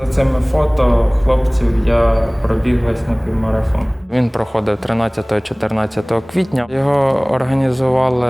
За цими фото хлопців я пробіг весь на півмарафон. Він проходив 13-14 квітня. Його організували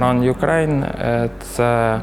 Run Ukraine. Е, Це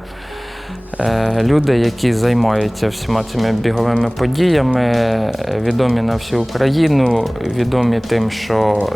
е, люди, які займаються всіма цими біговими подіями, е, відомі на всю Україну, відомі тим, що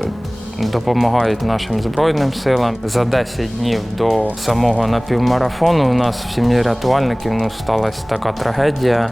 допомагають нашим збройним силам. За 10 днів до самого напівмарафону у нас в сім'ї рятувальників ну, сталася така трагедія.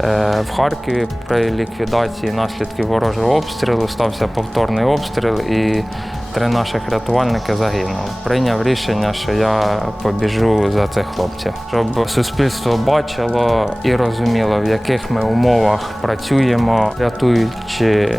Е, В Харкові при ліквідації наслідків ворожого обстрілу стався повторний обстріл і три наших рятувальники загинули. Прийняв рішення, що я побіжу за цих хлопців, щоб суспільство бачило і розуміло, в яких ми умовах працюємо, рятуючи е,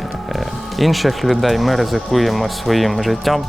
інших людей, ми ризикуємо своїм життям.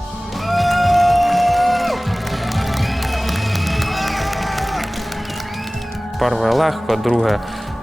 Перше легко, друге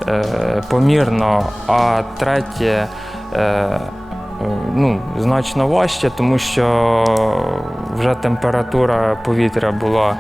е, помірно, а третє е, ну, значно важче, тому що вже температура повітря була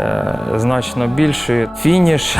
е, значно більшою. Фініш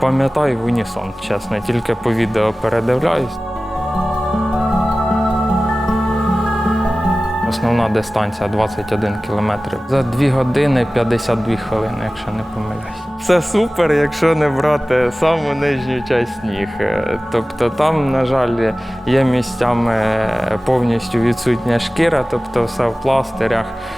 пам'ятаю в унісон, чесно, тільки по відео передивляюсь. Основна дистанція 21 кілометр. За 2 години 52 хвилини, якщо не помиляюсь. Все супер, якщо не брати саму нижню часть ніг. Е, Тобто там, на жаль, є місцями повністю відсутня шкіра, тобто все в пластирях.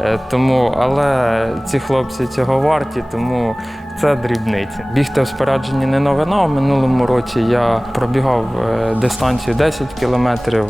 Е, Тому, але ці хлопці цього варті, тому це дрібниці. Бігти в спорядженні не новина. В минулому році я пробігав е, дистанцію 10 кілометрів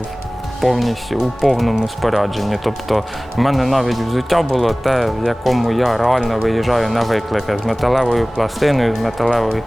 повністю у повному спорядженні. Тобто в мене навіть взуття було те, в якому я реально виїжджаю на виклики з металевою пластиною, з металевим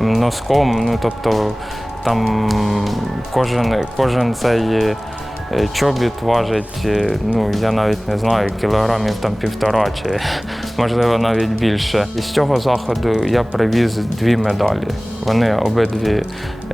носком. Ну тобто там кожен, кожен цей е, чобіт важить, е, ну я навіть не знаю, кілограмів там півтора чи можливо навіть більше. Із цього заходу я привіз дві медалі. Вони обидві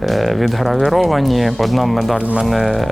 е, відгравіровані. Одна медаль в мене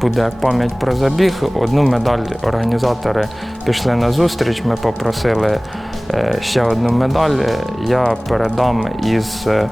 буде як пам'ять про забіг. Одну медаль організатори пішли на зустріч. Ми попросили е, ще одну медаль. Я передам із е,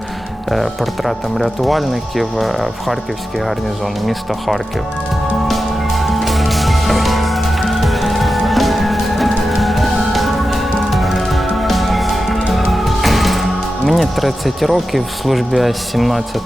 портретом рятувальників е, в Харківський гарнізон, місто Харків. Мені 30 років, в службі я 17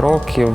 років,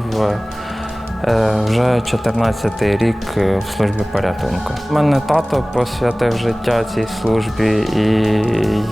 вже 14 й рік е, в службі порятунку. У мене тато посвятив життя цій службі, і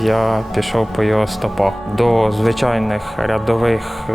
я пішов по його стопах. До звичайних рядових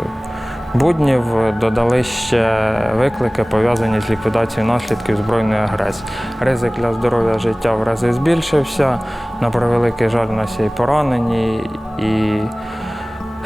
буднів додали ще виклики, пов'язані з ліквідацією наслідків збройної агресії. Ризик для здоров'я життя в рази збільшився. На превеликий жаль, у нас є поранені, і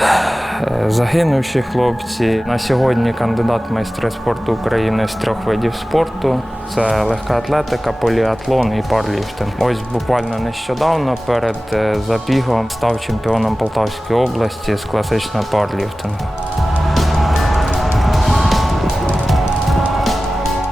Е, загинувші хлопці. На сьогодні кандидат майстри спорту України з трьох видів спорту. Це легка атлетика, поліатлон і парліфтинг. Ось буквально нещодавно перед е, забігом став чемпіоном Полтавської області з класичного парліфтингу.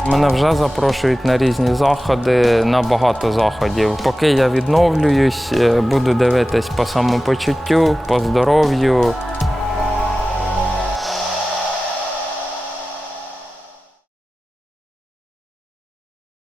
Мене вже запрошують на різні заходи, на багато заходів. Поки я відновлююсь, е, буду дивитись по самопочуттю, по здоров'ю.